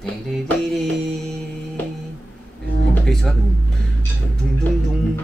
띠리디리. 뭐 베이스가 둥둥둥.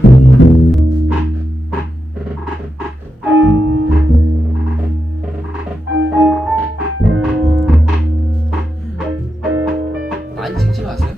많이 찍지 마세요.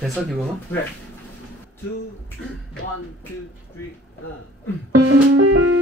됐어 기분은? 네. 2, 1, 2, 3, 4.